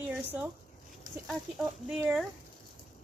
there, so. See ackee up there,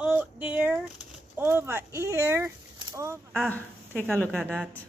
out there, over here, over. Ah, take a look at that.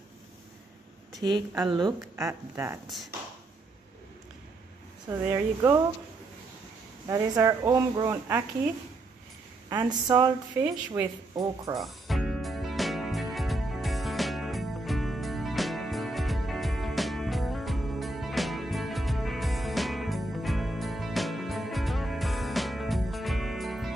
Take a look at that. So there you go. That is our homegrown ackee and saltfish with okra.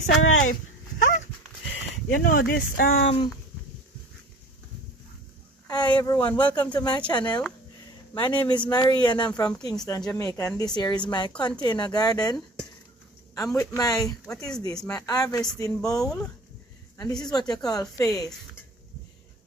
This arrived. you know this um Hi everyone, welcome to my channel. My name is Marie and I'm from Kingston, Jamaica and this here is my container garden. I'm with my, what is this? My harvesting bowl and this is what you call faith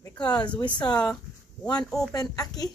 because we saw one open ackee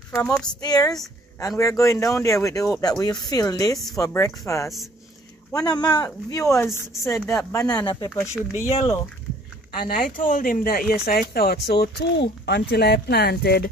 from upstairs and we're going down there with the hope that we'll fill this for breakfast. One of my viewers said that banana pepper should be yellow and I told him that yes, I thought so too until I planted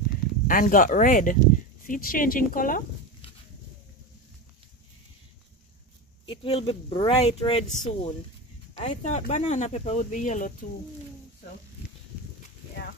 and got red. See it changing color? It will be bright red soon. I thought banana pepper would be yellow too. So, yeah.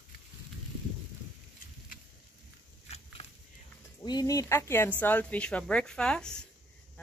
We need ackee and saltfish for breakfast.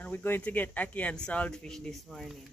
And we're going to get ackee and saltfish this morning.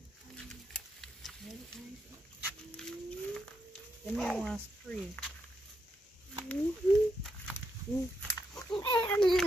Let me one spray.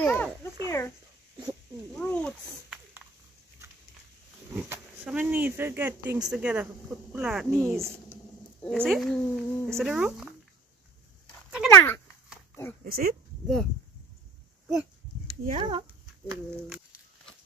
Ah, look here. Roots. Someone needs to get things together to put out these. You see? You see the root? You see it? Yeah. Yeah.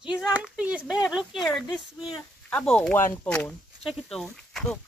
Jesus and peace, babe. Look here. This way about one pound. Check it out. Look.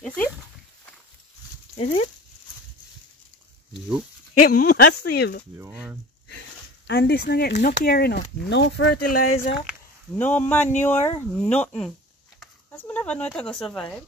You see? Is it? Yup. It massive. Yeah. And this not get no care enough. No fertilizer, no manure, nothing. That's me never know it go survive.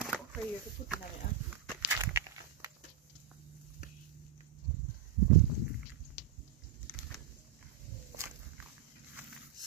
Okay, you can put it in there.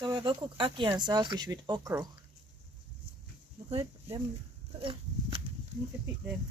So we're gonna cook ackee and saltfish with okra. Look at them. Look at Need to pick them.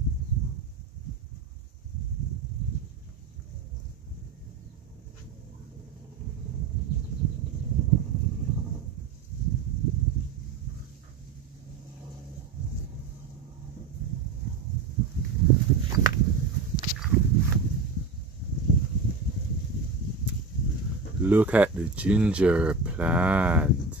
Look at the ginger plant.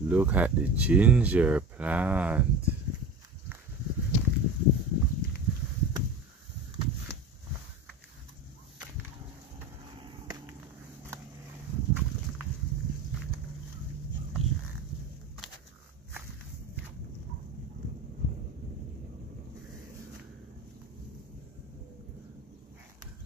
Look at the ginger plant.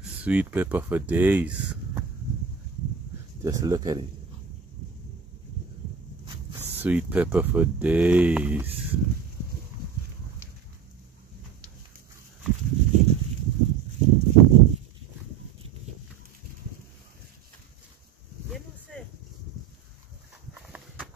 Sweet pepper for days. Just look at it. Sweet pepper for days.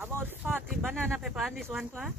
About 40 banana pepper on this one plant.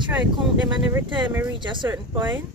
Try count them and every time I reach a certain point,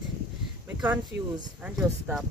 me confused and just stop.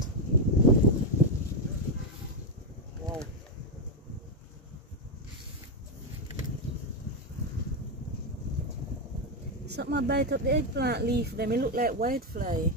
Something I bite up the eggplant leaf them. It look like whitefly.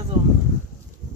I'm.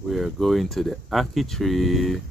We are going to the ackee tree.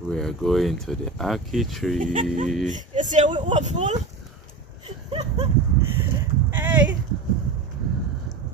We are going to the ackee tree. you see we are full? hey.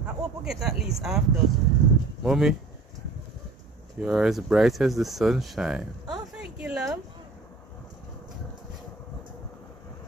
I hope we get at least half dozen. Mommy you are as bright as the sunshine. Oh, thank you, love.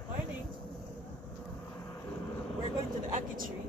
Morning. We're going to the ackee tree.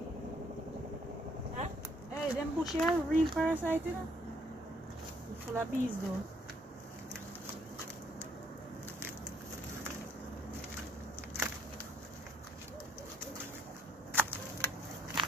Huh? Hey, them bush here real parasite, you know? Full of bees, though.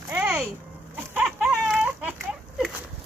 Hey!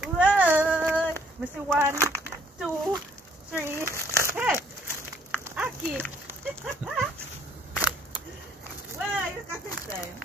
Whoa! Missy one, two, three. Hey! Ackee! Wow, look at this time.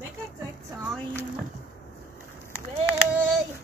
Make it take time. Way!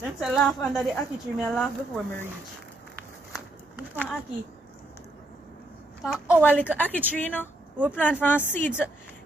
Them say laugh Ackee me laugh before me reach. Look for ackee. For our little ackee tree, you know, we plant from seeds.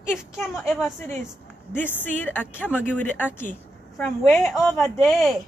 If Camo ever see this, this seed, I Camo give it the ackee from way over there.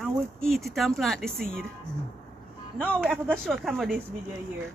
And we eat it and plant the seed. Mm-hmm. No, we have to go show Camo this video here.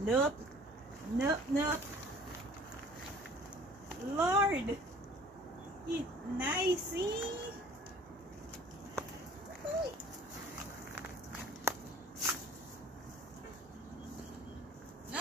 Nope. Nope, nope. Lord. Eat nicey.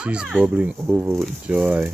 She's bubbling over with joy.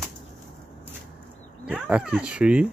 The ackee tree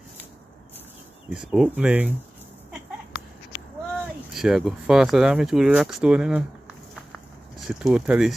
is opening. She'll go faster than me through the rock stone, you know. She totally,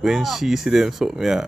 when she see them something, yeah,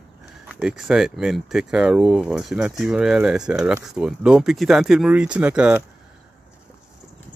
excitement take her over. She not even realize a rock stone. Don't pick it until me reach, you know, cause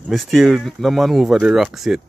me still no man over the rocks yet.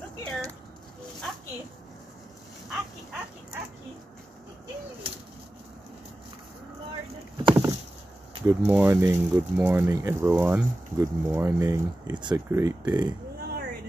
Look here. Ackee. Ackee, ackee, ackee. Lord. Good morning, good morning, everyone. Good morning. It's a great day. Lord.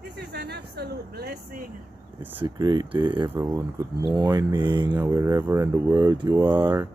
This is an absolute blessing. It's a great day, everyone. Good morning, wherever in the world you are.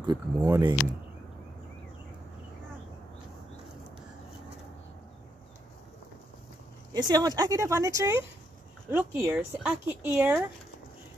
Good morning. You see how much ackee up on the tree? Look here. See ackee here.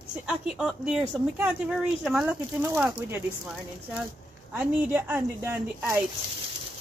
See ackee up there. So me can't even reach them. I'm lucky to me walk with you this morning, child. I need your handy dandy height.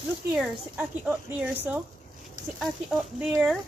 Look here. See ackee up there, so. See ackee up there.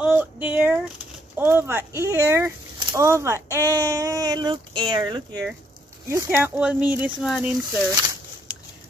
Out there. Over here. Over here. Look here. Look here. You can't hold me this morning, sir.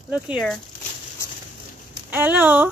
Look here. Hello.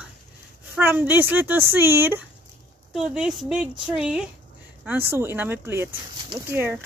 From this little seed to this big tree and so in my plate. Look here.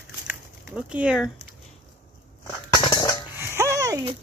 Look here. Hey!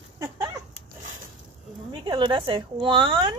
Miguel that say one.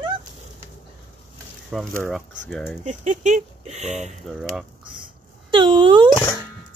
From the rocks, guys. From the rocks two.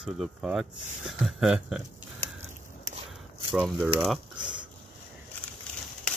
to the pots. From the rocks.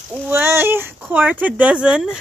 Why quarter dozen.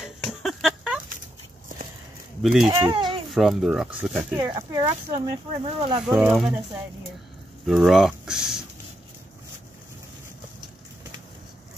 Believe Hey. it. From the rocks. Look at it. Here, a pair of rocks on my friend me roll a go over the side here. The rocks.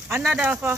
Another for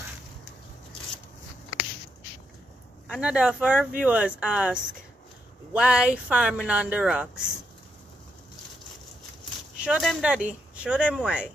another of our viewers ask why farming on the rocks. Show them daddy. Show them why.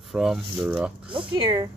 From the rocks. Look here.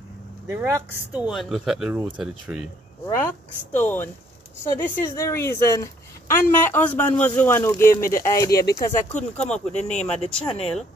The rock stone. Look at the root of the tree. Rock stone. So this is the reason. And my husband was the one who gave me the idea because I couldn't come up with the name of the channel.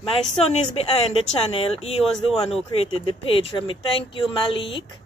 My son is behind the channel. He was the one who created the page for me. Thank you, Malik.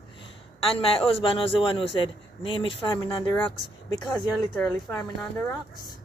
And my husband was the one who said, name it Farming on the Rocks because you're literally farming on the rocks.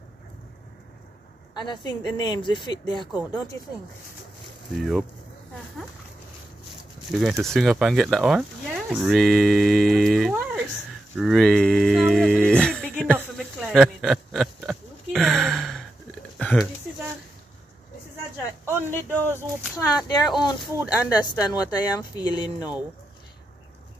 And I think the names will fit the account, don't you think? Yup. Uh-huh. You're going to swing up and get that one? Yes. Ray. Of course. Ray. we're big enough for me climbing. Look here. This is a this is a joy. Only those who plant their own food understand what I am feeling now.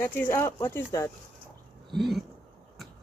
That is uh, what is that?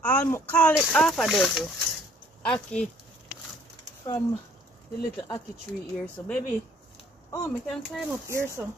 I'll call it half a dozen. Ackee from the little ackee tree here. So maybe oh me can climb up here so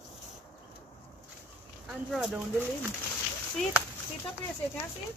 and draw down the limb. See it? See it up here so you can see it?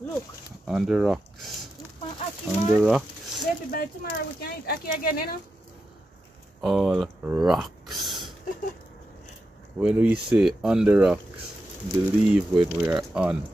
Look. On the rocks. Look ackee On man. the rocks. Baby, by tomorrow we can eat ackee again, you know? All rocks. when we say on the rocks, believe when we are on.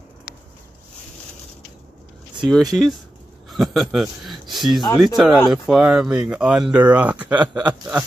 See where she is? She's On literally farming on the rock.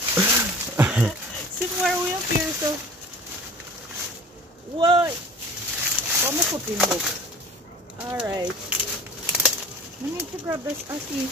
See where we up here, so. What am I cooking book? Alright. We need to grab this ackee.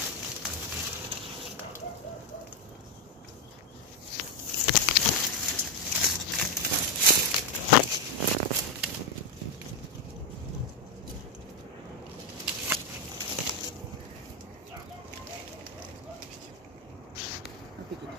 I'll pick it.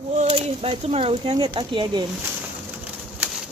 Whoa, by tomorrow we can get ackee again.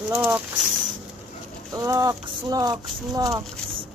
Locks. Locks, locks, locks.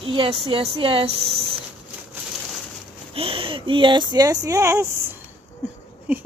Yes, yes, yes. Yes, yes, yes.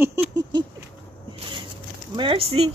Mercy.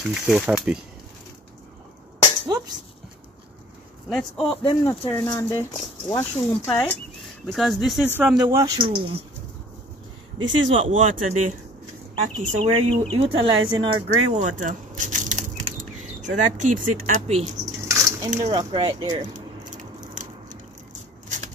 She's so happy. Whoops. Let's hope them not turn on the washroom pipe because this is from the washroom. This is what water the ackee. So we're u- utilizing our grey water. So that keeps it happy in the rock right there.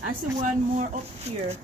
I see one more up here.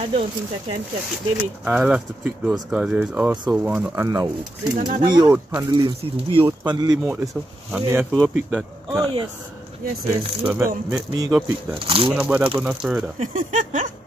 I don't think I can catch it, baby. I'll have to pick those because there's also one on now. See, way one? out Pandalim. See, way out Pandalim out there. So, I may Yeah. have to go pick that. Oh car. yes. Yes, yes. so You me, me, me go pick that. You no bother go no further.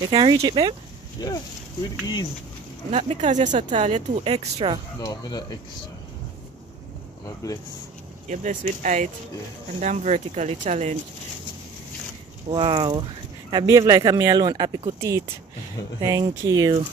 You can reach it, babe? yeah, with ease. Not because you're so tall, you're too extra. No, I'm not extra. I'm a bless. You're blessed with height. Yeah. and I'm vertically challenged. Wow. I behave like I'm me alone, happy could eat. Thank you.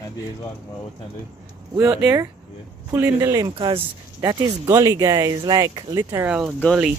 And there's one more out on the. We out there Yeah. pulling the limb because that is gully, guys, like literal gully.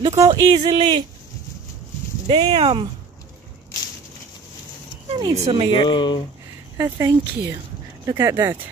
Look how easily. Damn. I need some of your. Oh, thank you. Look at that.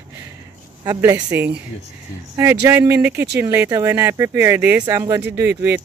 A blessing. Yes, it is. Alright, join me in the kitchen later when I prepare this. I'm going to do it with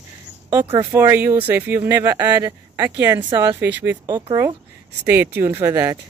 okra for you. So if you've never had ackee and saltfish with okra, stay tuned for that.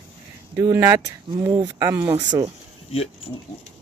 Do not move a muscle. Yeah,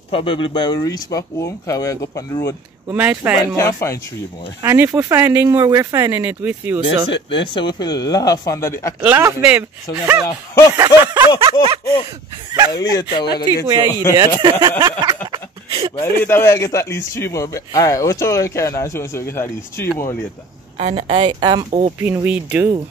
probably by we reach back home, because we go up on the road. We might We find might more. find three more. And if we're finding more, we're finding it with you. They So say, they say we feel laugh under the act. Laugh, babe. So we have to laugh. By later, we're I going to think get we're some. idiot. By later, we're going to get at least three more. Alright, what's all we can and so we get at least three more later. and I am hoping we do.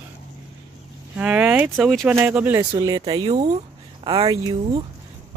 Alright, so which one are you going to bless you later? You, are you,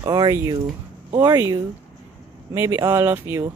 or you, or you? Maybe all of you.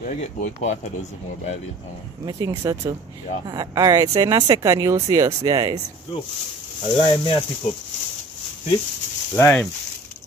We'll get about quarter dozen more by later. on. I think so too. Yeah. All right, so in a second you'll see us, guys. Look, a lime may I pick up. See? Lime.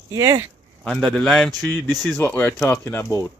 Yeah. Under the lime tree, this is what we're talking about.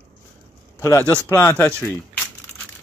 Pla- just plant a tree.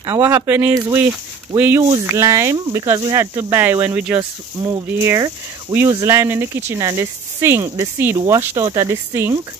And what happened is we we used lime because we had to buy when we just moved here. We used lime in the kitchen and the sink, the seed washed out of the sink,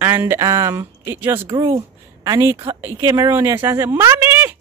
and um it just grew. And he he came around here and said, "Mommy,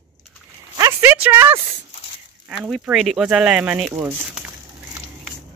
a citrus!" And we prayed it was a lime, and it was.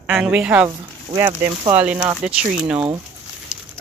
And And we have we have them falling off the tree now.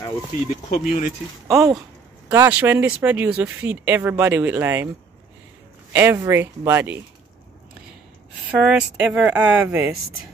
And we feed the community. Oh, gosh, when this produce, we feed everybody with lime. Everybody. First ever harvest.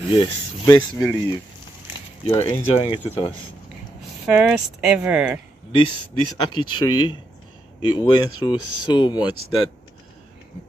Yes, best believe. You're enjoying it with us. First ever. This this ackee tree, it went through so much that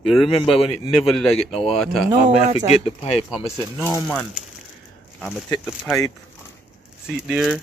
you remember when it never did I get no water. No I have to water. get the pipe. I'm gonna say, no man. I'm gonna take the pipe, see it there.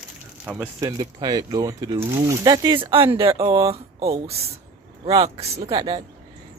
I'm gonna send the pipe down to the root. That is under our house. Rocks. Look at that.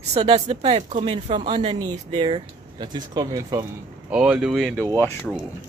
So that's the pipe coming from underneath there. that is coming from all the way in the washroom.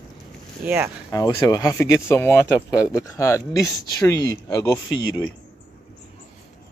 Yeah. And we say we have to get some water because this tree I go feed with.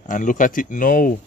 And look at it now.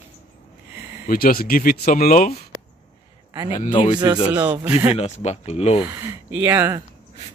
We just give it some love. And it and now gives it us love. giving us back love. yeah.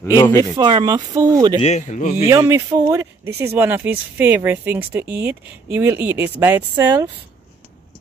in the it. form of food. Yeah, loving Yummy food. This is one of his favorite things to eat. He will eat this by itself.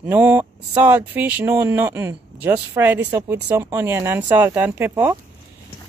No salt fish, no nothing. Just fry this up with some onion and salt and pepper.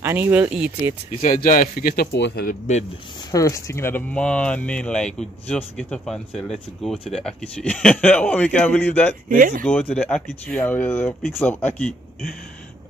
And he will eat it. He said, Joy, if you get up out of the bed, first thing in the morning, like we just get up and say, let's go to the ackee tree. oh, we can't believe that. Let's Yeah. go to the ackee tree and we'll uh, pick some ackee.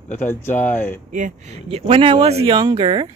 That I Joy. Yeah. Y- When I was younger,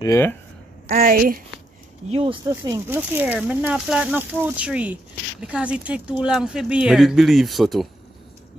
Yeah? I used to think, look here, me not plant no fruit tree because it take too long for I bear. did believe so too.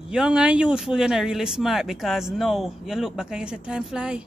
Young and youthful, you're not really smart because now you look back and you say, time fly.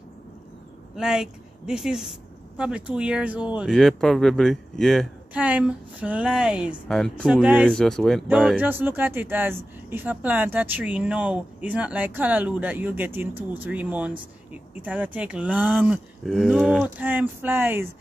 Like, this is probably two years old. Yeah, probably. Yeah. Time flies. And two So guys, years just went Don't by. just look at it as if I plant a tree now, it's not like Callaloo that you get in two, three months. It, it will take long. No time flies.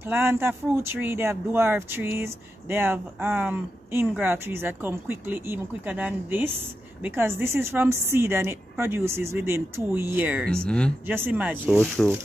Plant a fruit tree, they have dwarf trees, they have um in-graft trees that come quickly, even quicker than this. Because this is from seed and it produces within two years. Mm-hmm. Just imagine. So true.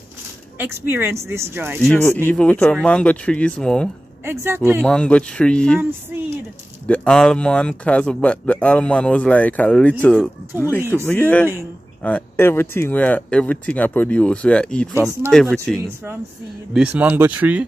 Experience this joy. Even me, even with our worth mango trees, mom. Exactly. With mango tree, From seed. the almond, cause but the almond was like a little, Two leaf yeah. seedling. And everything where everything I produce, we are eat from This mango everything. tree is from seed. This mango tree,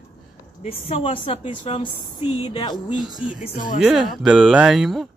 The soursop is from seed that we eat. The soursop. yeah, the lime,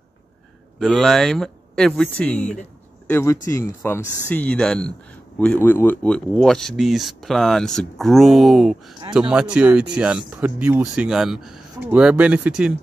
the lime, everything, Seed. everything from seed and we, we, we, we watch these plants grow And to now look at maturity and producing and we're benefiting.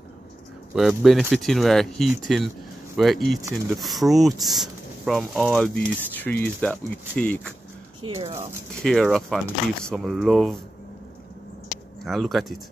We're benefiting, we're eating, we're eating the fruits from all these trees that we take Care of. care of and give some love. And look at it.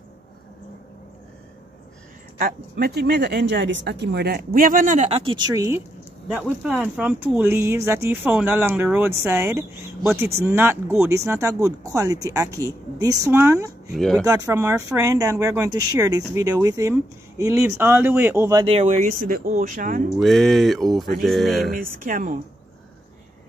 I, I think mega enjoy this ackee more than we have another ackee tree that we plant from two leaves that he found along the roadside, but it's not good. It's not a good quality ackee. This one Yeah. we got from our friend, and we're going to share this video with him. He lives all the way over there where you see the ocean, Way over and his name is Camo.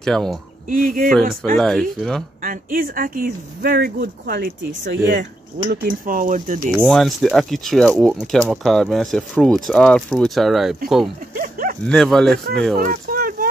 Camo. He gave Friend us for ackee, life, you know? and his ackee is very good quality. So Yeah. yeah, we're looking forward to this. Once the ackee tree are open, Camo called me and said, Fruits, all fruits are ripe. Come. Never left me out.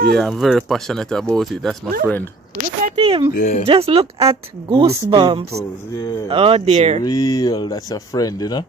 Yeah, I'm very passionate about it. That's my friend. Look at him. Yeah. Just look at goosebumps. pimples, Yeah. Oh, It's dear. real. That's a friend, you know?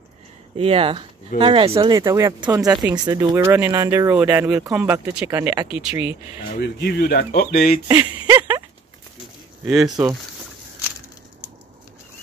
Yeah. Very All right. So later we have tons of things to do. We're running on the road and we'll come back to check on the ackee tree. And we'll give you that update. yeah, so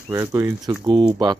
we're going to go back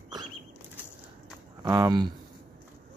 um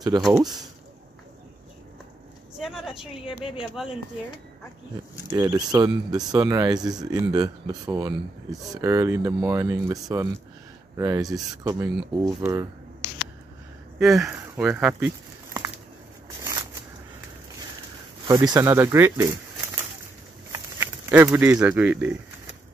to the house. See another tree here, baby. A volunteer. Ackee. Yeah, the sun the sunrise is in the, the phone. It's early in the morning, the sunrise is coming over. Yeah, we're happy. For this another great day. Every day is a great day.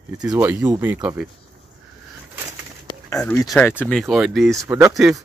It is what you make of it. And we try to make our days productive.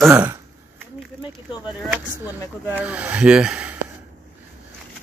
Let me make it over the rock stone. Make a go around. Yeah.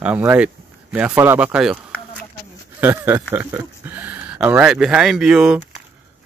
I'm right. May I follow back at you? Follow back on me. I'm right behind you.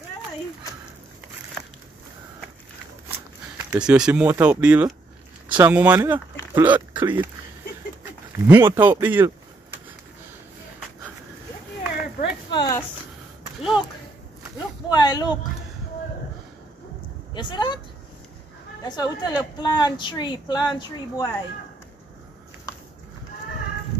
Right. You see how she motor up the hill? You know? Blood clean. motor up the hill. Here. Breakfast. Look. Look, boy. Look. You see that? That's why we tell you plant tree. Plant tree, boy.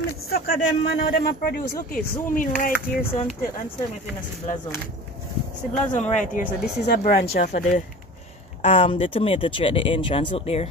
Me stuck of them man how them a produce. Look it, zoom in right here so until and tell me if you see blossom. See blossom right here. So this is a branch off of the um the tomato tree at the entrance. Look there.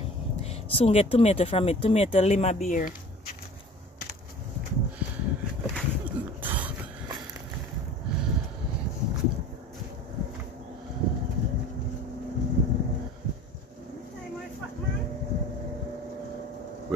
Soon get tomato from it. Tomato lima beer.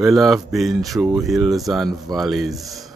Well, I've been through hills and valleys.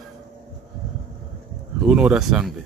Who know that song there?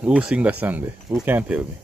Who sing that song there? Who can tell me?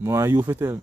More you for tell me.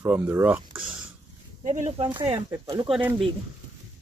From the rocks. Maybe look on cayenne pepper. Look how them big.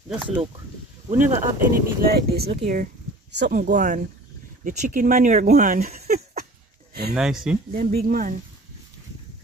Just look. We never have any big like this. Look here. Something go on. The chicken manure go on. And nice, see? them big man.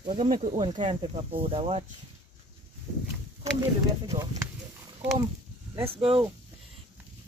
We're gonna make our own cayenne pepper powder. Watch. Come baby, we have to go. Come. Let's go.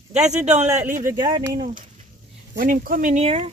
Guys, you don't like leave the garden, you know. When him come in here,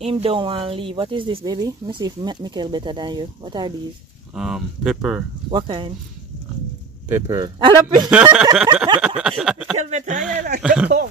him don't want to leave. What is this, baby? Let me see if Michael better than you. What are these? Um, pepper. What kind? Pepper. I don't Michael better than you. Come.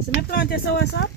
So me plant your soursop?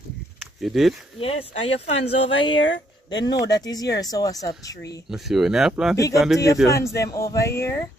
You did? Yes, and your fans over here, they know that is your soursop tree. Me see when I planted Big on up to your video. fans them over here.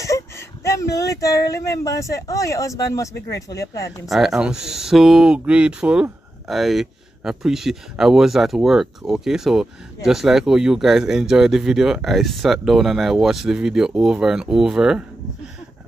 them literally remember and say, oh, your husband must be grateful you plant him I am so grateful. I appreciate I was at work, okay? So Yeah. just like how you guys enjoyed the video, I sat down and I watched the video over and over.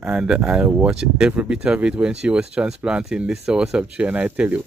And I watched every bit of it when she was transplanting this soursop tree and I tell you,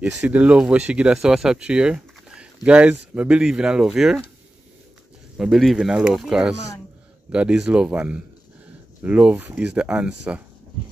you see the love where she get a soursop tree here? Guys, I believe in a love here. I believe in a love because. God is love and love is the answer.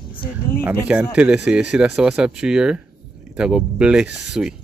You see, the leaf And them can so- tell you, say, you see that soursop tree here? It a go bless we.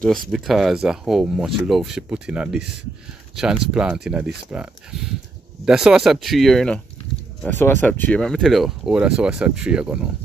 Just because of how much love she put in at this transplanting at this plant. The soursop tree here, you know. The soursop tree, let me tell you how the soursop tree are gonna.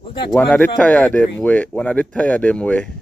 We got One of the tire them way, one of the tire them way,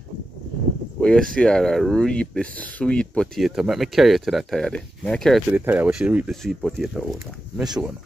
where you see her reap the sweet potato. Let me carry you to that tire there. May I carry you to the tire where she reap the sweet potato out. Let me show you.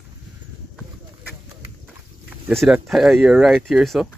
You see that tire here right here, so?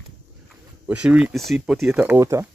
Where she reap the sweet potato out.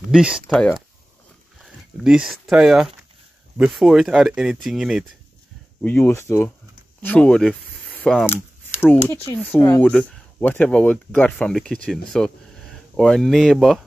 This tire. This tire, before it had anything in it, we used to throw the farm fruit, Kitchen food, scraps. whatever we got from the kitchen. So our neighbor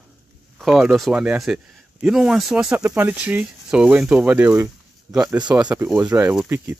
called us one day and said, You know one sauce up on the tree? So we went over there, we got the sauce up, it was dry, we pick it.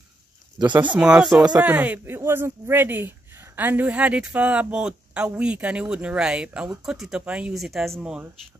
Just a No, small it wasn't sauce up, you know. It wasn't ready. And we had it for about a week and it wouldn't ripe. And we cut it up and use it as mulch.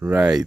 Right.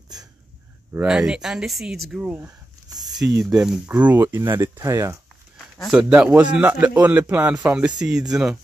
And, Right. the, and the seeds grew. See them grow in the tire. And So that was not the it. only plant from the seeds, you know.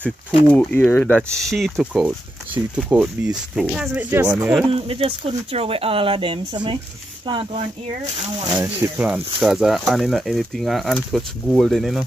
See two here from it, too? See two here that she took out. She took out these two. Because we just couldn't, we just couldn't throw away all of them. So me plant one here and one And she here. plant because her uh, hand in anything uh, her hand touch golden, you know.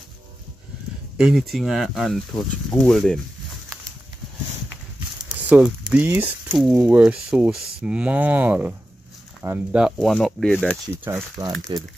Anything uh, her hand touch golden. So these two were so small. And that one up there that she transplanted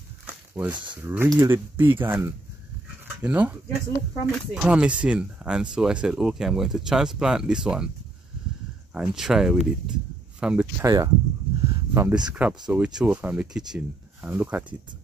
was really big and you know It just look promising. promising. And so I said, okay, I'm going to transplant this one and try with it from the tire, from the scrap so we throw from the kitchen and look at it.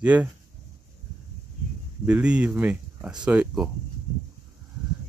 Yeah. Believe me, I saw it go.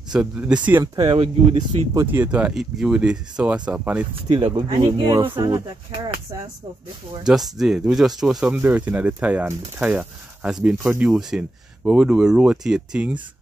So the same tire we give the sweet potato, and it give the sauce up and it still a go give and it more food. of carrots and stuff before. Just did. We just throw some dirt in the tire and the tire has been producing. What we do, we rotate things.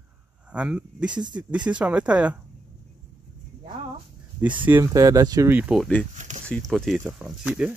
And this is this is from the tire. yeah. The same tire that she reap out the seed potato from. See there?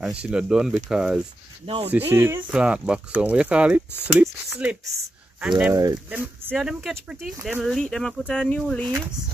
And she not done because No, see she plant back some what you call it? Slips? slips. And them, Right. them, see how them catch pretty? Them, le- them I put on new leaves.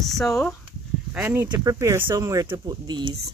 So, I need to prepare somewhere to put these.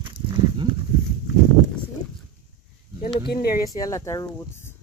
You look in there, you see a lot of roots.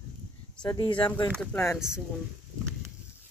So these I'm going to plant soon.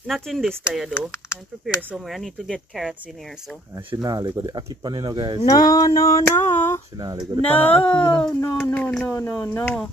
Not in this tire though. I'm prepare somewhere. I need to get carrots in here. So And she now got the ackee pan, you know, guys. no, no, no, She now got the pan ackee, you know. no, no, no, no, no, no.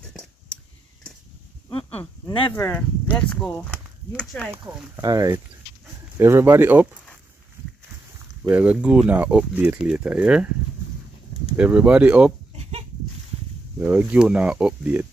Mm-mm, never. Let's go. You try come. Alright. Everybody up. We're gonna go now update later, yeah? Everybody up. We're gonna go now update.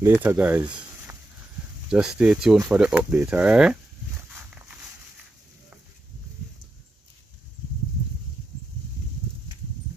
Later guys. Just stay tuned for the update, alright?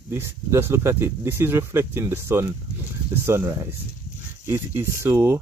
this just look at it. This is reflecting the sun, the sunrise. It is so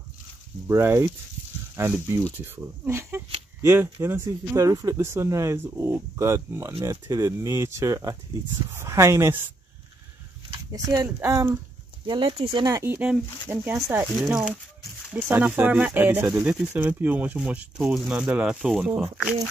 bright and beautiful. yeah, you know, see, if I mm-hmm. reflect the sunrise, oh God, man, may I tell you, nature at its finest. You see, um, your lettuce, you not eat them, them can start eat Yeah. now. This one And a form of and head. the lettuce seven how much much thousand of dollar ton Oh, for. yeah.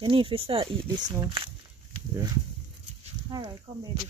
You need to start eat this now. Yeah. Alright, come baby.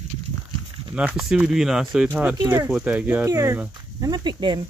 Now if you see with we now, so it's hard Look to here, left out a look here. Let me pick them.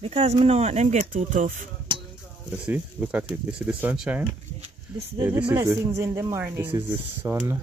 Because me don't want them get too tough. You see? Look at it. You see the sunshine? This is Yeah, the this is the- blessings in the morning. This is the sun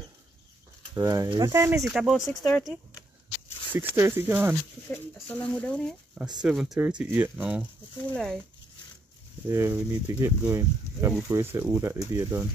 rise. What time is it? About 6.30? Six thirty gone. Okay, so long we down here? At seven thirty eight now. Too late. Yeah, we need to get going. Yeah. Before you say oh that the day done.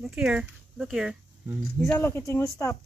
Look here. Look here. Mhm. These are lucky thing we stop.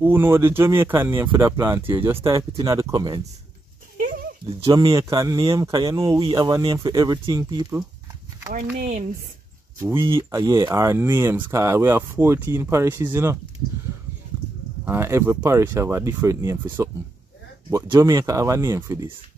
Who know the Jamaican name for that plant here? Just type it in the comments. The Jamaican name, cause you know we have a name for everything, people. Our names. We, uh, yeah, our names, cause we have 14 parishes, you know. And every parish have a different name for something. But Jamaica have a name for this.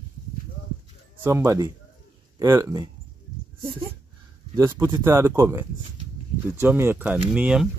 Somebody, help me. Just put it in the comments. The Jamaican name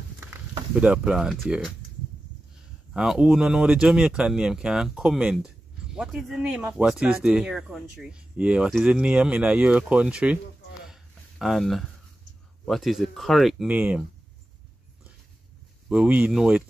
for that plant here. And who don't know the Jamaican name can comment. What is the name of What this plant in your country? Yeah, what is the name in a your country? And what is the correct name? Where we know it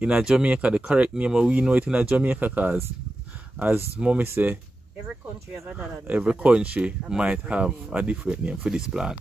in a Jamaica, the correct name where we know it in a Jamaica cause as mommy say, Every country another. every another- country have a might have name. a different name for this plant.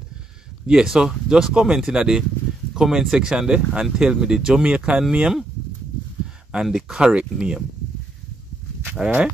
Yeah, so just comment in the comment section there and tell me the Jamaican name and the correct name. Alright?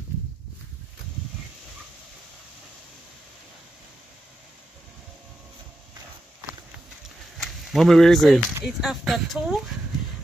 Mommy, where you So going? it's after two,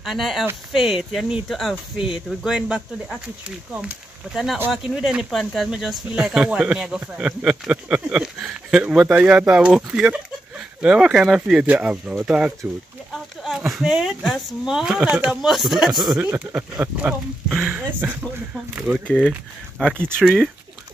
and I have faith. You need to have faith. We're going back to the ackee tree. Come. But I'm not walking with any pan because I just feel like I want me I go find. what are you talking about faith? Now, what kind of faith you have now? Talk to it. You have to have faith as small as a mustard seed. Come, let's go down. Okay. Ackee tree,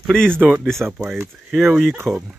please don't disappoint. Here we come.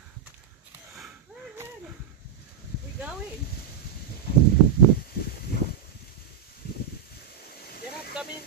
We're going. Not coming?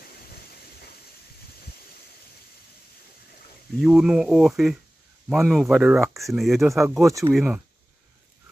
You know how to maneuver the rocks, you know. You just have go through, you know.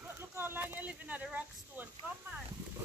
But look how long you're living at the rock stone. Come on. Me-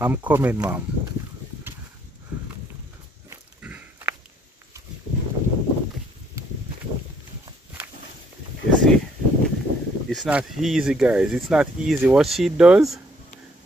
I'm coming, mom. You see, it's not easy, guys. It's not easy. What she does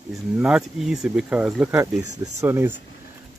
is not easy because look at this. The sun is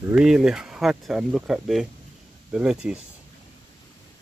really hot, and look at the the lettuce.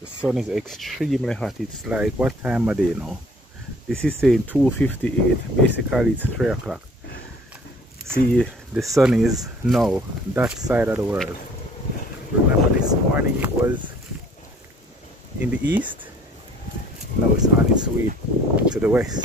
The sun is extremely hot. It's like what time are they now? This is saying 2:58. Basically, it's three o'clock see the sun is now that side of the world. Remember this morning it was in the east now it's on its way to the west.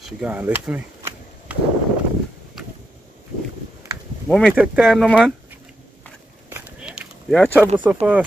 She gone left me. Mommy take time no man? Yeah travel so far.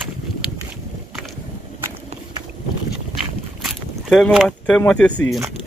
Tell me what tell me what you're seeing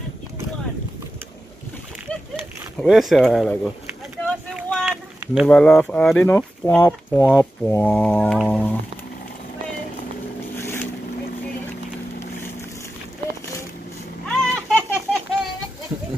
where say a while ago I don't see one. Never laugh hard enough. Pwah, pwah, pwah.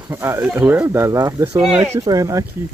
Well, that laugh, that's so nice to find Aki. See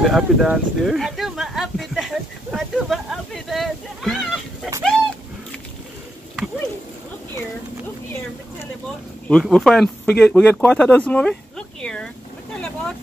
the happy dance there? About. We, we find, we get, we get quarter dozen, mommy? Look here. Me tell about.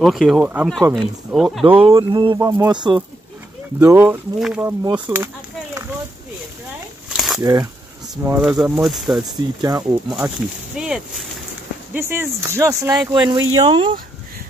Okay, oh, I'm coming. Oh, don't move a muscle. Don't move a muscle. I tell you about faith, right? Yeah, small as a mustard seed can open ackee. Faith. This is just like when we're young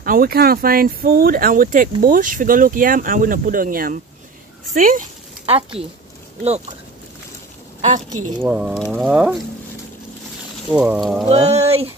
and we can't find food and we take bush, we go look yam and we no put on yam. See? Ackee. Look. Ackee. Wow. Wow. Boy.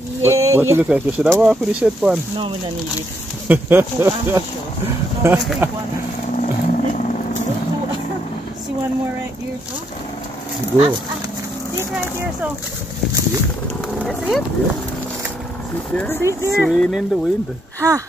Yeah, But, but yeah. you look like you should have walked with the shed pan. No, we don't need it. Too ambitious. No, we take one. See one more right here, so. Go. Ah, ah, see it right here, so. You see it? Yeah. Sit there. Sit there. Swaying in the wind. Ha!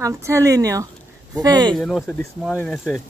I'm telling you. But Faith. mommy, you know, say this morning I say,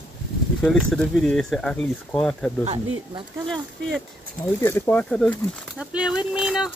if you listen to the video, you say at least quarter dozen. At least, I tell you, Faith. How you get the quarter dozen? Now play with me now.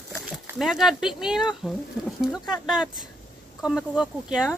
May God pick me now. Look at that. Come, we go cook, yeah?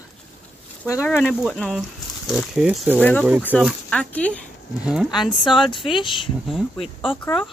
We're gonna run a boat now. Okay, so We're we're gonna going cook to... some ackee Mhm. and saltfish Mhm. with okra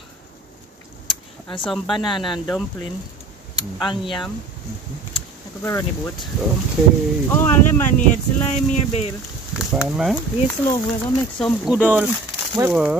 and some banana and dumpling and yam. I could go run a boat. Okay. Oh, and lemonade. Lime here, babe. You find mine? Yes, love. We're gonna make some good old. We're,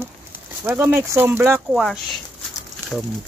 we're gonna make some black wash. Some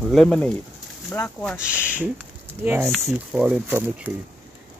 lemonade. Black wash. See? Yes. Nine teeth falling from the tree.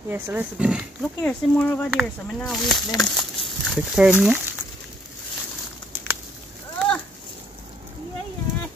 Yes, let's go. Look here, see more over there. So I'm not waste them. Take time, no? Ah, yeah, yeah.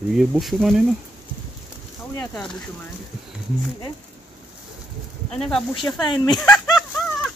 Real bushman, you know? How we are bush man? See eh? I never bush you find me.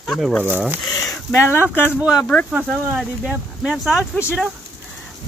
You never laugh. Me I laugh cause boy breakfast I want me have, me have saltfish you know.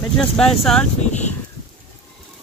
Me just buy saltfish.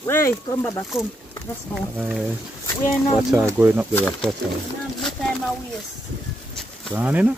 Wait, come Baba, come. Let's go. Uh, We are not watch going up the rock. Watch her. no, time I waste. Go on, you know?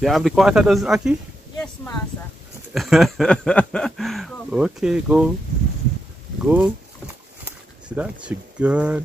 You have the quarter dozen, Ackee? Yes, master. okay, go. Go. See that? She good.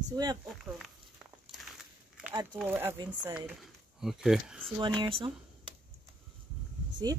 So we have okra to what we have inside. Okay. See one here, so? See it?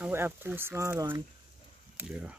And we have two small one. Yeah.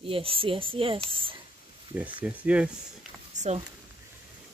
Yes, yes, yes. Yes, yes, yes. So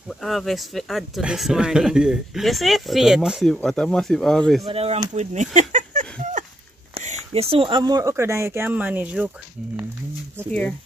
we harvest for add to this morning. yeah. You see it? What a massive, what a massive harvest. But ramp with me. you soon have more okra than you can manage. Look. Mm-hmm. Look here.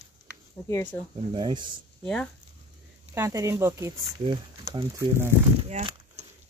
Look here, so. Nice. Yeah? Planted in buckets. Yeah, container. Yeah.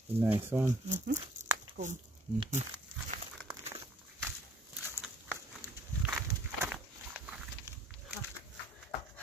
Nice one. Mhm. Mhm.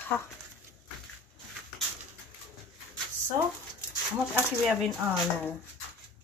Ha. So, how much actually we have in all now?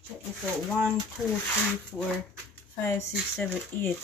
Check this out. One, two, three, four, five, six, seven, eight,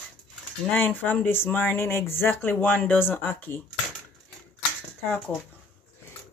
nine from this morning. Exactly one dozen ackee. Talk up.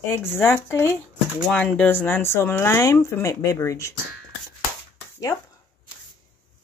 Exactly one dozen and some lime for make beverage. Yep.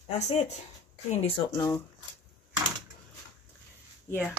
That's it. Clean this up now. Yeah.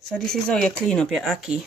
So this is how you clean up your ackee.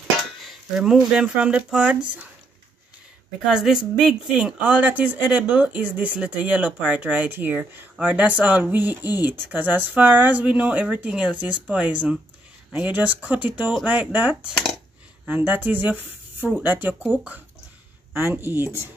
Remove them from the pods. Because this big thing, all that is edible is this little yellow part right here. Or that's all we eat. Because as far as we know, everything else is poison. And you just cut it out like that. And that is your fruit that you cook and eat.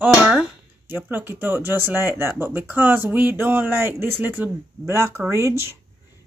Or you pluck it out just like that. But because we don't like this little black ridge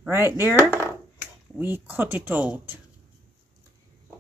right there, we cut it out.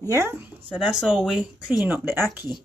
Yeah, so that's how we clean up the ackee.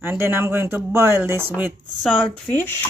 And then I'm going to boil this with salt fish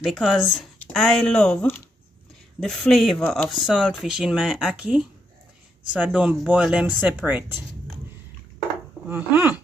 because I love the flavor of salt fish in my ackee. So I don't boil them separate. Mm-hmm.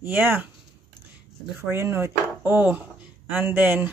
Yeah. Before you know it. Oh, and then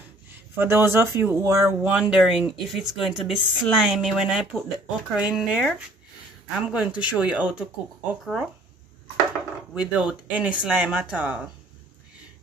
for those of you who are wondering if it's going to be slimy when I put the okra in there, I'm going to show you how to cook okra without any slime at all.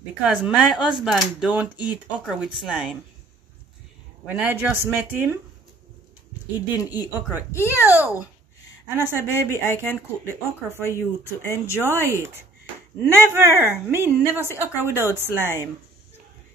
Because my husband don't eat okra with slime. When I just met him, he didn't eat okra. Ew! And I said, baby, I can cook the okra for you to enjoy it. Never! Me never see okra without slime.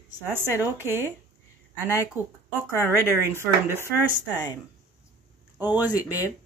So I said, okay. And I cooked okra red herring for him the first time. How was it, babe?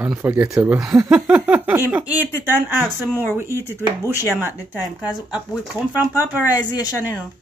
Unforgettable. him eat it and ask some more. We eat it with bush yam at the time. Because we come from pauperization, you know.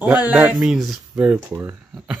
All that, that means very poor.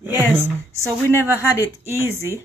yes. So we never had it easy.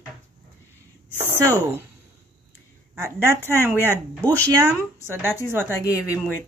So at that time we had bush yam. So that is what I gave him with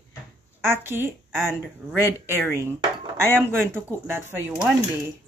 ackee and red herring. I am going to cook that for you one day.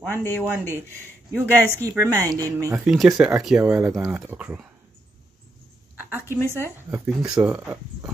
One day, one day. You guys keep reminding me. I think you said ackee a while ago, not okra. Ackee, me say? I think so.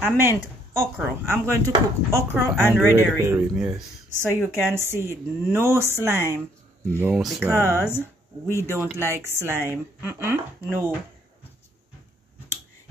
I meant okra. I'm going to cook okra and, and red, red herring. herring. Yes. So you can see no slime. No slime. Because we don't like slime. Mm -mm, no.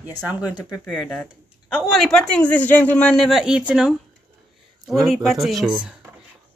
Yes, I'm going to prepare that. Uh, all heap of things this gentleman never eats, you know. All heap of things.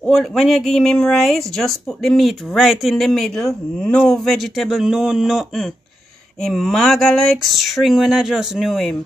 All, when you give him rice, just put the meat right in the middle. No vegetable, no nothing. Him maga like string when I just knew him.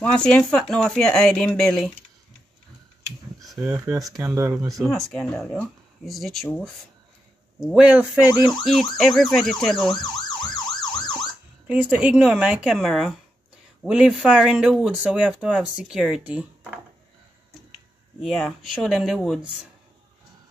Once you fat now if you hide him belly. If you scandal, me so. No scandal, yo. It's the truth. Well fed him eat every vegetable. Please to ignore my camera. We live far in the woods, so we have to have security. Yeah, show them the woods.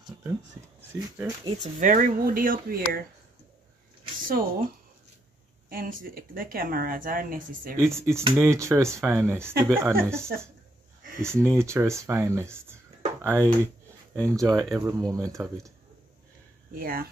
See, see there? It's very woody up here. So, and the cameras are necessary. It's it's nature's finest, to be honest. It's nature's finest. I enjoy every moment of it. Yeah.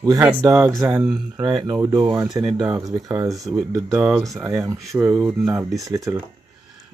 We had yes. dogs and right now we don't want any dogs because with the dogs I am sure we wouldn't have this little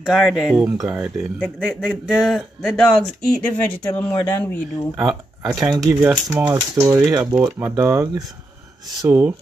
garden home garden. The the, the, the, the dogs eat the vegetable more than we do. I, I can give you a small story about my dogs. So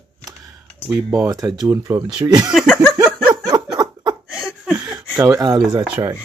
we bought a June plum tree. Because we always a try.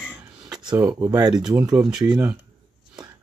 So we buy the June plum tree you know,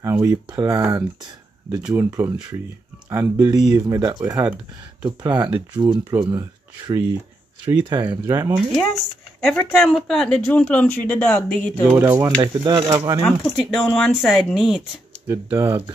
and we plant the June plum tree and believe me that we had to plant the June plum tree three times, right, mommy? Yes. Every time we plant the June plum tree, the dog dig it out. You would have wondered if the dog have animal. And put it down one side neat. The dog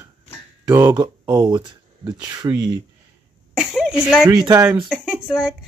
dug out the tree. it's like three times. It's like,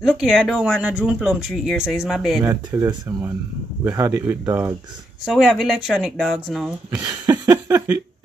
look here, I don't want a June plum tree here, so it's my bed. May I tell you someone, we had it with dogs. So we have electronic dogs now.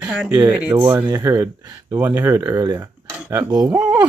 Can't yeah, the one you heard, the one you heard earlier. That go whoa,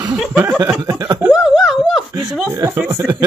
whoa, whoa, woof. It's woof,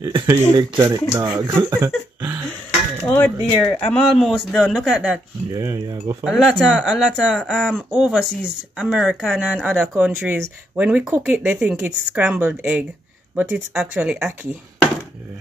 woof. Electronic dogs. oh dear, I'm almost done. Look at that. Yeah, yeah, go for a lot of a lot of um overseas American and other countries. When we cook it, they think it's scrambled egg, but it's actually ackee. Yeah,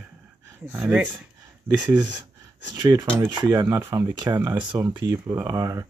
it's and it's, this is straight from the tree and not from the can, as some people are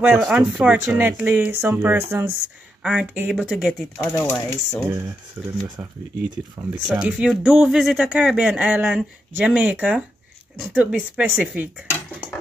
well unfortunately some yeah. persons aren't able to get it otherwise so. Yeah so then just have to eat it from the so can. if you do visit a caribbean island jamaica to be specific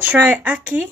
try ackee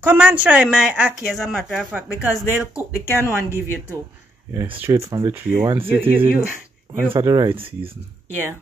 come and try my ackee as a matter of fact because they'll cook the can one give you two. Yeah straight from the tree. Once you, it you, is you, in, once at the right season. Yeah.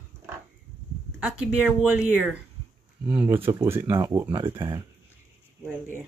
Ackee beer whole year. Mm, but suppose it not open at the time. Well yeah.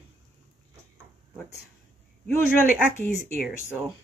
But usually ackee is here so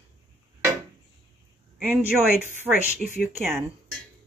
enjoy it fresh if you can.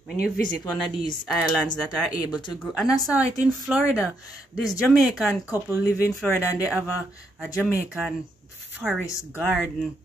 When you visit one of these islands that are able to grow. And i saw it in florida. This jamaican couple live in florida and they have a, a jamaican forest garden.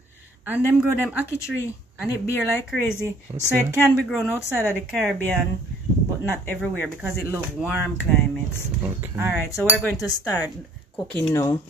And them grow them ackee tree and it bear like crazy. Okay. so it can be grown outside of the caribbean but not everywhere because it love warm climates. Okay. All right so we're going to start cooking now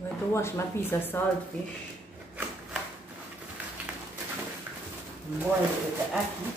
I'm going to wash my piece of saltfish. Boil it with the ackee.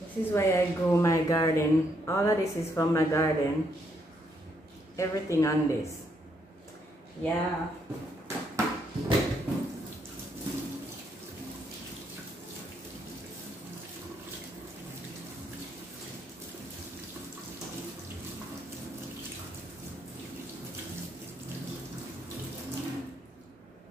This is why I grow my garden. All of this is from my garden. Everything on this. Yeah.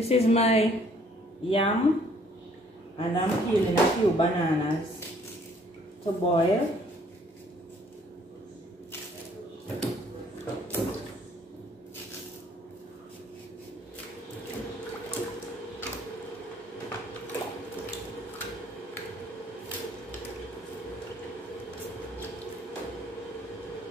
This is my yam and I'm peeling a few bananas to boil.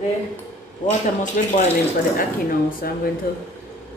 The water must be boiling for the ackee now, so I'm going to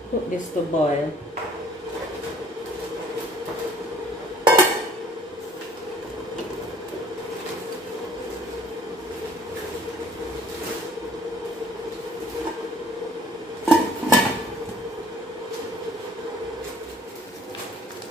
put this to boil.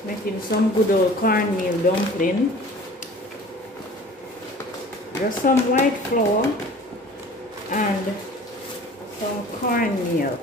Making some good old cornmeal dumpling. Just some white flour and cornmeal.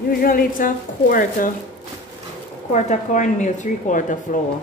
Usually it's a quarter, quarter cornmeal, three quarter flour.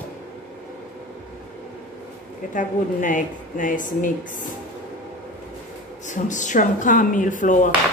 Get a good nice, nice mix. Some strong cornmeal flour.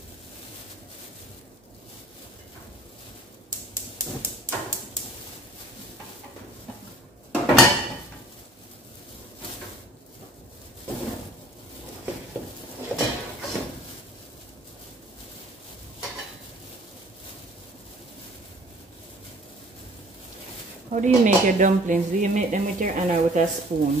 How do you make your dumplings? Do you make them with your hand or with a spoon?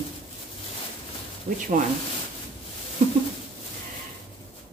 Which one?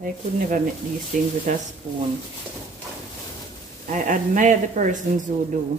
I could never make these things with a spoon. I admire the persons who do.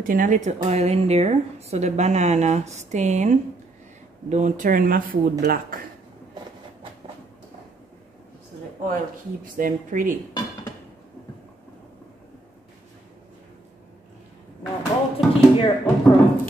Putting a little oil in there so the banana stain don't turn my food black. So the oil keeps them pretty. Now how to keep your okra,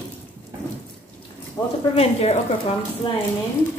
how to prevent your okra from sliming?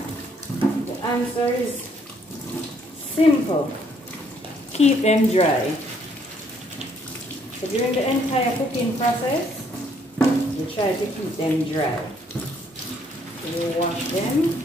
The answer is simple. Keep them dry. So during the entire cooking process, try to keep them dry. So wash them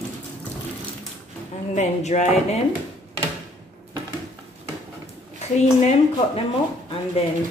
and then dry them. Clean them, cut them up, and then,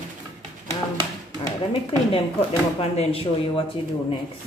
um, alright, let me clean them, cut them up, and then show you what you do next.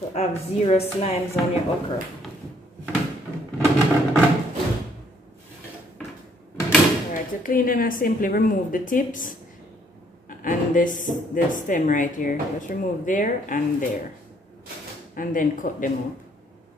To have zero slimes on your okra. Alright, to clean them I simply remove the tips this the stem right here. Just remove there and there. And then cut them up.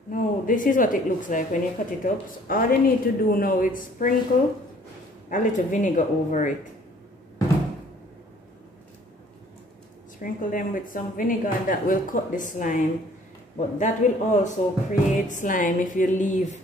Now this is what it looks like when you cut it up. So all you need to do now is sprinkle a little vinegar over it. Sprinkle them with some vinegar and that will cut the slime. But that will also create slime if you leave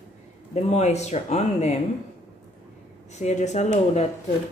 the moisture on them. So you just allow that to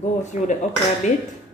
go through the upper bit.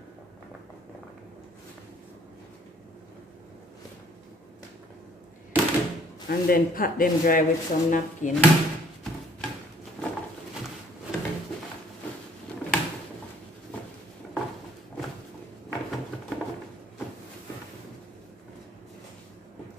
And then pat them dry with some napkin.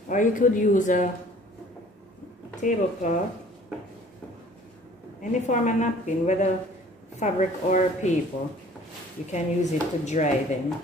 Or you could use a tablecloth any form of napkin, whether fabric or paper, you can use it to dry them.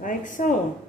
Like so.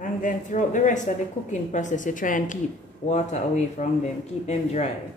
And then throughout the rest of the cooking process, you try and keep water away from them, keep them dry.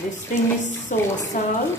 This thing is so salt.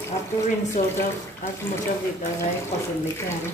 I have to rinse out as much of it as I possibly can.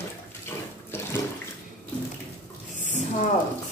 Salt.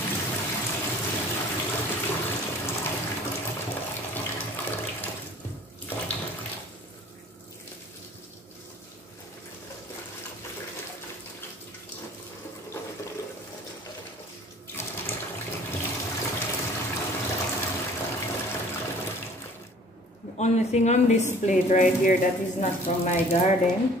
The only thing on this plate right here that is not from my garden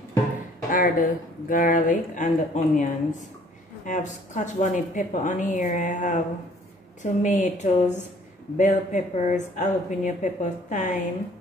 are the garlic and the onions. I have scotch bonnet pepper on here. I have tomatoes, bell peppers, jalapeno pepper, thyme.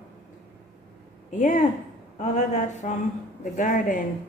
Yeah, all of that from the garden.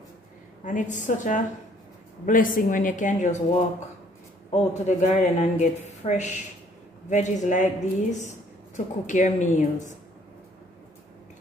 And it's such a blessing when you can just walk out to the garden and get fresh veggies like these to cook your meals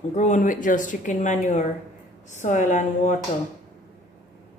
grown with just chicken manure, soil and water.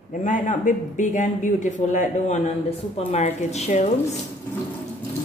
They might not be big and beautiful like the one on the supermarket shelves,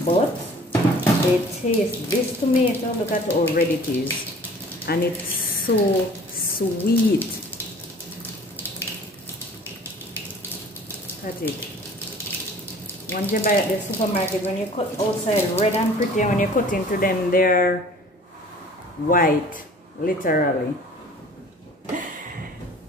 but they taste, this tomato, look at how red it is. And it's so sweet. At it. Once you buy at the supermarket, when you cut outside red and pretty, and when you cut into them, they're white literally.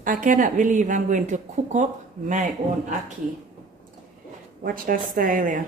I cannot believe I'm going to cook up my own ackee. Watch that style here.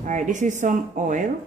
Alright, this is some oil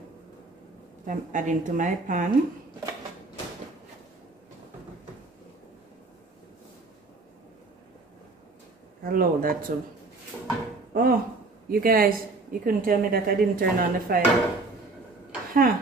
I'm adding to my pan. Allow that to. Oh, you guys, you couldn't tell me that I didn't turn on the fire. Huh.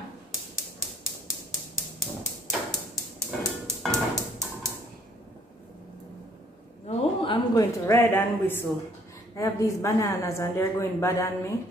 I'm going to ride and whistle. I have these bananas and they're going bad on me.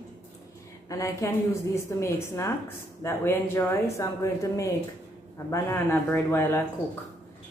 And I can use these to make snacks that we enjoy. So I'm going to make a banana bread while I cook.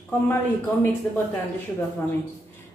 Come Malik, come mix the butter and the sugar for me.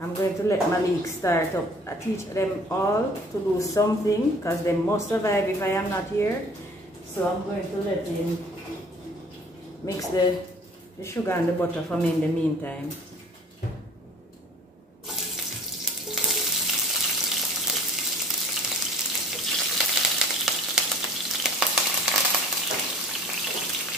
I'm going to let Malik start up. I teach them all to do something because they must survive if I am not here. So I'm going to let him mix the, the sugar and the butter for me in the meantime.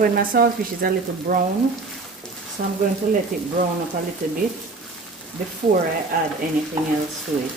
When my saltfish is a little brown. So I'm going to let it brown up a little bit before I add anything else to it.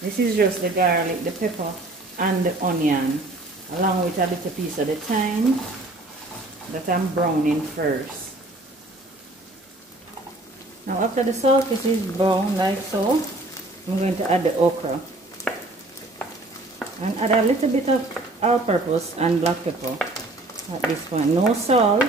This is just the garlic, the pepper, and the onion, along with a little piece of the thyme that I'm browning first. Now after the saltfish is brown like so, I'm going to add the okra. And add a little bit of all-purpose and black pepper at this point. No salt,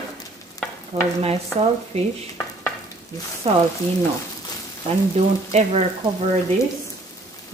because my salt fish is salty enough. And don't ever cover this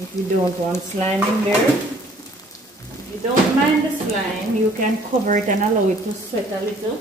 if you don't want slime in there. If you don't mind the slime, you can cover it and allow it to sweat a little.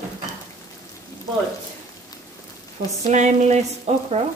But for slimeless okra,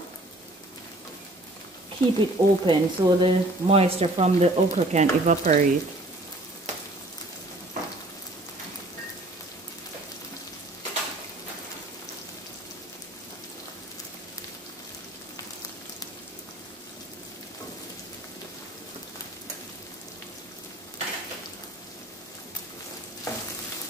keep it open so the moisture from the okra can evaporate.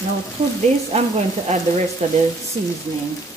Now to this, I'm going to add the rest of the seasoning.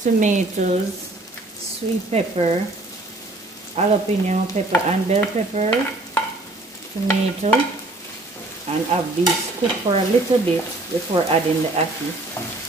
Tomatoes, sweet pepper, jalapeno pepper and bell pepper, tomato, and have these cook for a little bit before adding the ackee.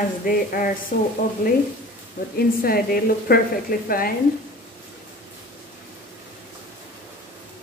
Bananas, they are so ugly, but inside they look perfectly fine.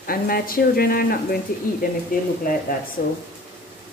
And my children are not going to eat them if they look like that, so,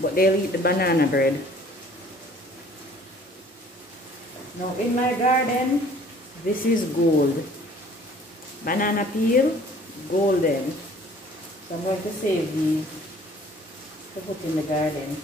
but they'll eat the banana bread. Now in my garden, this is gold. Banana peel, golden. So I'm going to save these to put in the garden.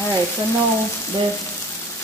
Alright, so now the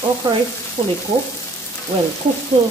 okra is fully cooked. Well, cooked to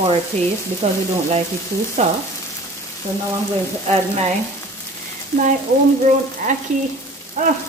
our taste because we don't like it too soft. So now I'm going to add my my homegrown ackee. Ah,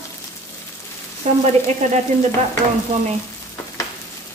somebody echo that in the background for me.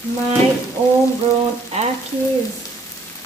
My homegrown ackees.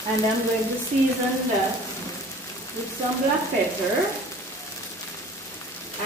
And I'm going to season that with some black pepper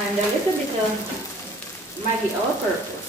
and a little bit of Maggi all-purpose.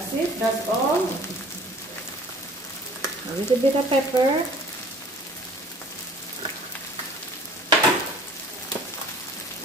That's it, that's all. A little bit of pepper.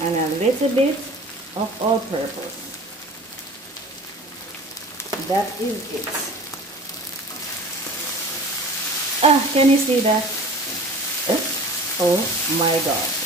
And a little bit of all-purpose. That is it. Ah, can you see that? Oh my God.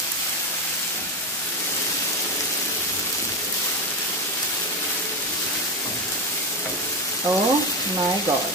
Oh my God.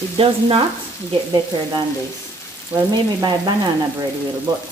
It does not get better than this. Well, maybe my banana bread will, but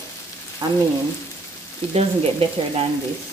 I mean, it doesn't get better than this.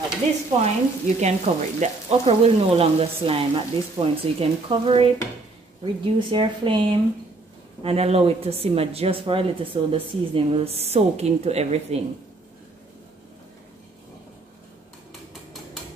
At this point, you can cover it. The okra will no longer slime at this point, so you can cover it, reduce your flame, and allow it to simmer just for a little so the seasoning will soak into everything.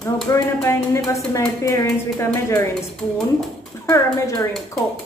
Now, growing up, I never see my parents with a measuring spoon or a measuring cup.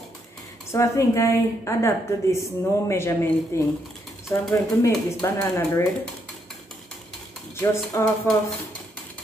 So I think I adapt to this no measurement thing. So I'm going to make this banana bread just off of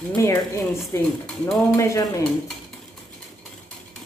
mere instinct, no measurement.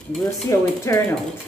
We'll see how it turn out.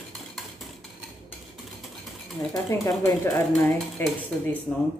Right, I think I'm going to add my eggs to this now.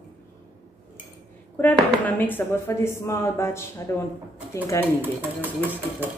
Could have used my mixer, but for this small batch, I don't think I need it. I just whisk it up.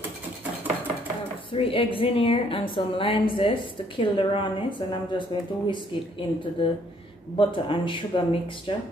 I have three eggs in here and some lime zest to kill the rawness, and I'm just going to whisk it into the butter and sugar mixture.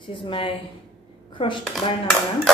This is my crushed banana.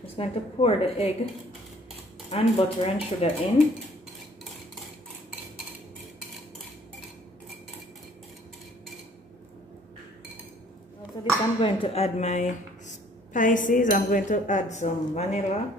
Just going to pour the egg and butter and sugar in. After this, I'm going to add my spices. I'm going to add some vanilla.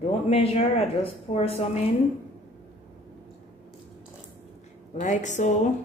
Don't measure, I just pour some in. Like so.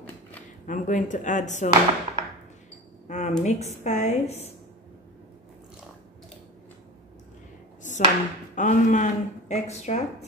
I'm going to add some um, mixed spice. Some almond extract.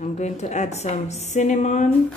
I'm going to add some cinnamon.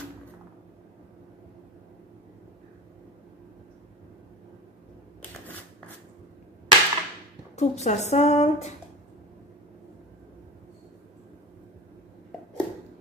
scoops of salt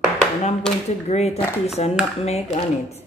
and I'm going to grate a piece of nutmeg on it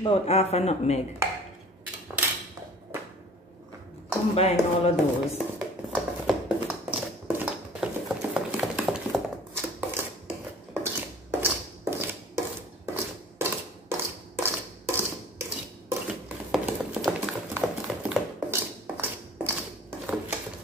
about half a nutmeg combine all of those.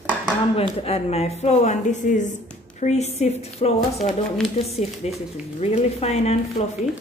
Now I'm going to add my flour and this is pre-sift flour so I don't need to sift this. It is really fine and fluffy.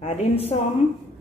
Add in some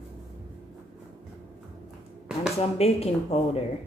and some baking powder.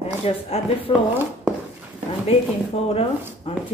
I just add the flour and baking powder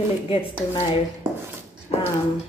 until it gets to my um,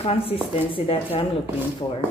consistency that I'm looking for.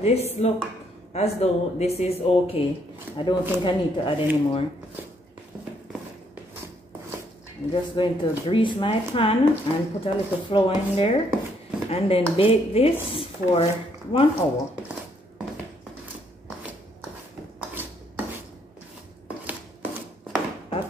This look as though this is okay. I don't think I need to add any more. I'm just going to grease my pan and put a little flour in there and then bake this for one hour.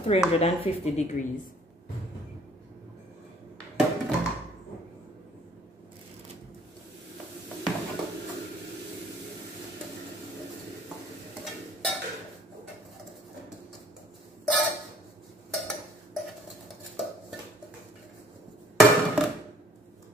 350 degrees.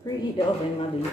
Preheat the oven, Maddie.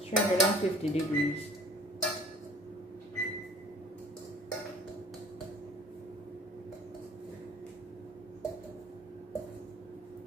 Three hundred and fifty degrees.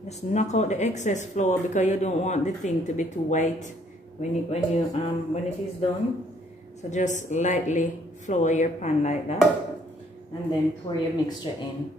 Just knock out the excess flour because you don't want the thing to be too white when it when you um when it is done. So just lightly flour your pan like that and then pour your mixture in.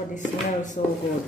Oh, this smells so good.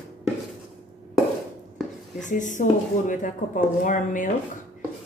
This is so good with a cup of warm milk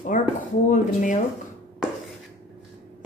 or cold milk.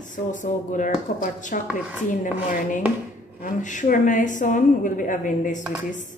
So, so good. Or a cup of chocolate tea in the morning. I'm sure my son will be having this with his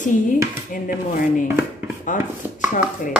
tea in the morning. Hot chocolate.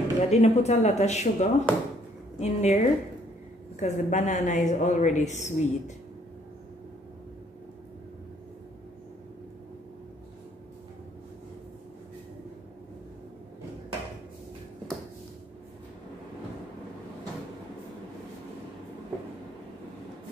I didn't put a lot of sugar in there because the banana is already sweet.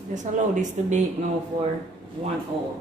Just allow this to bake now for one hour.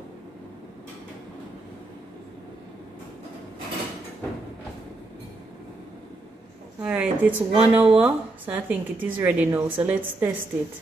Alright, it's one hour, uh, so I think it is ready now. So let's test it.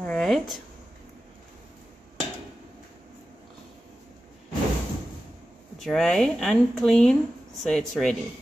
Alright. Dry and clean, so it's ready.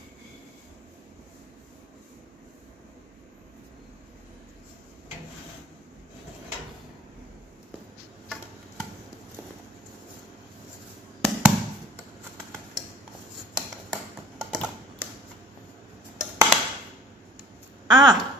Ah,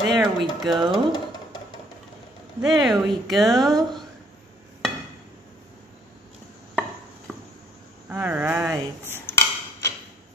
there we go. There we go. All right.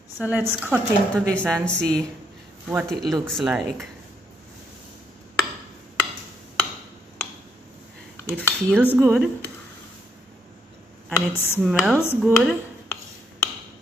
So let's cut into this and see what it looks like. It feels good and it smells good.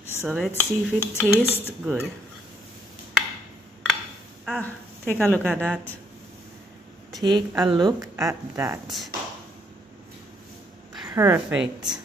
So let's see if it tastes good. Ah, take a look at that. Take a look at that. Perfect.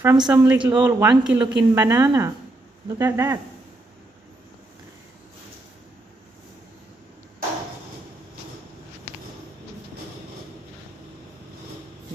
From some little old wonky looking banana. Look at that.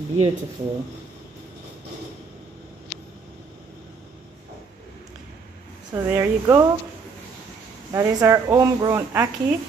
Beautiful. So there you go. That is our homegrown ackee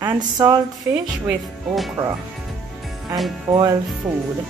and salt fish with okra and boiled food.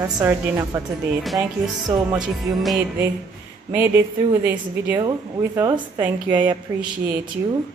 That's our dinner for today. Thank you so much if you made the made it through this video with us. Thank you. I appreciate you.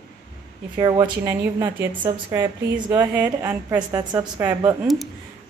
If you're watching and you've not yet subscribed, please go ahead and press that subscribe button.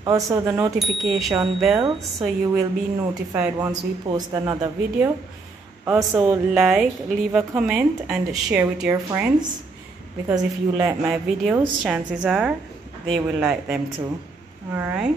Also the notification bell so you will be notified once we post another video also like leave a comment and share with your friends because if you like my videos chances are they will like them too all right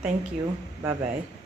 thank you bye bye